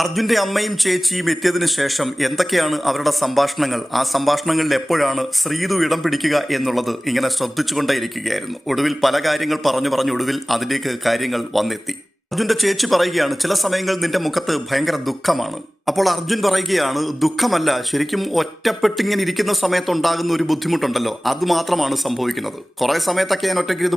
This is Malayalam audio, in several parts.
അർജുന്റെ അമ്മയും ചേച്ചിയും എത്തിയതിനു ശേഷം എന്തൊക്കെയാണ് അവരുടെ സംഭാഷണങ്ങൾ? ആ സംഭാഷണങ്ങളിൽ എപ്പോഴാണ് ശ്രീതു ഇടം പിടിക്കുക എന്നുള്ളത് ഇങ്ങനെ ശ്രദ്ധിച്ചുകൊണ്ടേയിരിക്കുകയായിരുന്നു. ഒടുവിൽ പല കാര്യങ്ങൾ പറഞ്ഞു പറഞ്ഞു ഒടുവിൽ അതിലേക്ക് കാര്യങ്ങൾ വന്നെത്തി. അർജുന്റെ ചേച്ചി പറയുകയാണ് ചില സമയങ്ങളിൽ നിന്റെ മുഖത്ത് ഭയങ്കര ദുഃഖമാണ്. അപ്പോൾ അർജുൻ പറയുകയാണ് ദുഃഖമല്ല ശരിക്കും ഒറ്റപ്പെട്ടിങ്ങനെ ഇരിക്കുന്ന സമയത്ത് ഉണ്ടാകുന്ന ഒരു ബുദ്ധിമുട്ടുണ്ടല്ലോ അത് മാത്രമാണ് സംഭവിക്കുന്നത്. കുറെ സമയത്തൊക്കെ ഞാൻ ഒറ്റയ്ക്കിരുന്ന്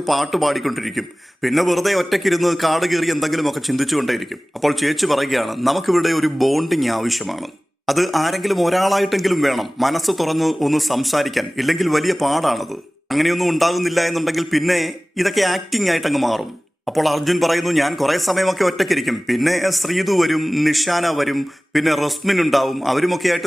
പാട്ട് പാടിക്കൊണ്ടിരിക്കും. പിന്നെ വെറുതെ ഒറ്റയ്ക്കിരുന്ന് കാട് കയറി എന്തെങ്കിലുമൊക്കെ ചിന്തിച്ചുകൊണ്ടേയിരിക്കും. അപ്പോൾ ചേച്ചി പറയുകയാണ് നമുക്കിവിടെ ഒരു ബോണ്ടിങ് ആവശ്യമാണ്. അത് ആരെങ്കിലും ഒരാളായിട്ടെങ്കിലും വേണം മനസ്സ് തുറന്ന് ഒന്ന് സംസാരിക്കാൻ. ഇല്ലെങ്കിൽ വലിയ പാടാണത്. അങ്ങനെയൊന്നും ഉണ്ടാകുന്നില്ല എന്നുണ്ടെങ്കിൽ പിന്നെ ഇതൊക്കെ ആക്ടിംഗ് ആയിട്ടങ്ങ് മാറും. അപ്പോൾ അർജുൻ പറയുന്നു ഞാൻ കുറേ സമയമൊക്കെ ഒറ്റയ്ക്കിരിക്കും. പിന്നെ ശ്രീതു വരും നിഷാന വരും പിന്നെ റസ്മിൻ ഉണ്ടാവും. അവരുമൊക്കെ ആയിട്ട്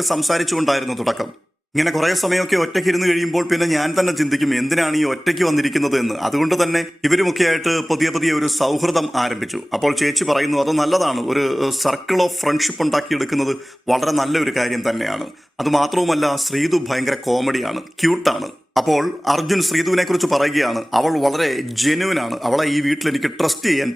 സംസാരിച്ചുകൊണ്ടായിരുന്നു തുടക്കം. ഇങ്ങനെ കുറേ സമയമൊക്കെ ഒറ്റയ്ക്ക് ഇരുന്ന് കഴിയുമ്പോൾ പിന്നെ ഞാൻ തന്നെ ചിന്തിക്കും എന്തിനാണ് ഈ ഒറ്റയ്ക്ക് വന്നിരിക്കുന്നത് എന്ന്. അതുകൊണ്ട് തന്നെ ഇവരുമൊക്കെ ആയിട്ട് പുതിയ പുതിയ ഒരു സൗഹൃദം ആരംഭിച്ചു. അപ്പോൾ ചേച്ചി പറയുന്നു അത് നല്ലതാണ്. ഒരു സർക്കിൾ ഓഫ് ഫ്രണ്ട്ഷിപ്പ് ഉണ്ടാക്കിയെടുക്കുന്നത് വളരെ നല്ലൊരു കാര്യം തന്നെയാണ്. അത് മാത്രവുമല്ല ശ്രീതു ഭയങ്കര കോമഡിയാണ് ക്യൂട്ടാണ് അപ്പോൾ അർജുൻ ശ്രീധുവിനെ കുറിച്ച് പറയുകയാണ്. അവൾ വളരെ ജെന്യുവൻ ആണ് അവളെ ഈ വീട്ടിൽ എനിക്ക് ട്രസ്റ്റ് ചെയ്യാൻ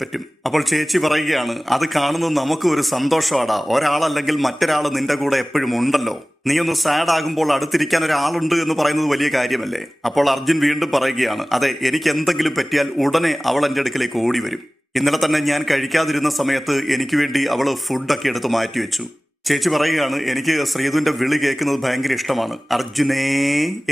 പറ്റും. അപ്പോൾ ചേച്ചി പറയുകയാണ് അത് കാണുന്നത് നമുക്ക് ഒരു സന്തോഷമാടാ ഒരാളല്ലെങ്കിൽ മറ്റൊരാൾ നിന്റെ കൂടെ എപ്പോഴും ഉണ്ടല്ലോ. നീ ഒന്ന് സാഡ് ആകുമ്പോൾ അടുത്തിരിക്കാൻ ഒരാളുണ്ട് എന്ന് പറയുന്നത് വലിയ കാര്യമല്ലേ? അപ്പോൾ അർജുൻ വീണ്ടും പറയുകയാണ് അതെ എനിക്ക് എന്തെങ്കിലും പറ്റിയാൽ ഉടനെ അവൾ എന്റെ അടുക്കലേക്ക് ഓടി വരും ഇന്നലെ തന്നെ ഞാൻ കഴിക്കാതിരുന്ന സമയത്ത് എനിക്ക് വേണ്ടി അവൾ ഫുഡൊക്കെ എടുത്ത് മാറ്റി വെച്ചു ചേച്ചി പറയുകയാണ് എനിക്ക് ശ്രീധുവിന്റെ വിളി കേൾക്കുന്നത് ഭയങ്കര ഇഷ്ടമാണ്. അർജുനേ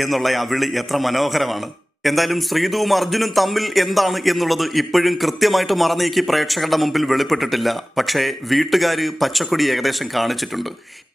എന്നുള്ള ആ വിളി എത്ര മനോഹരമാണ്. എന്തായാലും ശ്രീധുവും അർജുനും തമ്മിൽ എന്താണ് എന്നുള്ളത് ഇപ്പോഴും കൃത്യമായിട്ട് മറന്നേക്കി പ്രേക്ഷകരുടെ മുമ്പിൽ വെളിപ്പെട്ടിട്ടില്ല. പക്ഷേ വീട്ടുകാർ പച്ചക്കൊടി ഏകദേശം കാണിച്ചിട്ടുണ്ട്.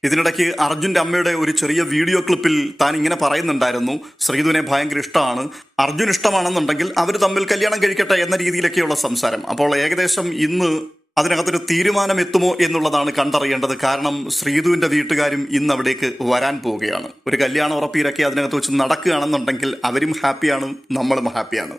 ഇതിനിടയ്ക്ക് അർജുന്റെ അമ്മയുടെ ഒരു ചെറിയ വീഡിയോ ക്ലിപ്പിൽ താൻ ഇങ്ങനെ പറയുന്നുണ്ടായിരുന്നു ശ്രീധുവിനെ ഭയങ്കര ഇഷ്ടമാണ്. അർജുൻ ഇഷ്ടമാണെന്നുണ്ടെങ്കിൽ അവർ തമ്മിൽ കല്യാണം കഴിക്കട്ടെ എന്ന രീതിയിലൊക്കെയുള്ള സംസാരം. അപ്പോൾ ഏകദേശം ഇന്ന് അതിനകത്തൊരു തീരുമാനം എത്തുമോ എന്നുള്ളതാണ് കണ്ടറിയേണ്ടത്. കാരണം ശ്രീധുവിന്റെ വീട്ടുകാരും ഇന്ന് അവിടേക്ക് വരാൻ പോവുകയാണ്. ഒരു കല്യാണ ഉറപ്പിയിലൊക്കെ അതിനകത്ത് വെച്ച് നടക്കുകയാണെന്നുണ്ടെങ്കിൽ അവരും ഹാപ്പിയാണ് നമ്മളും ഹാപ്പിയാണ്.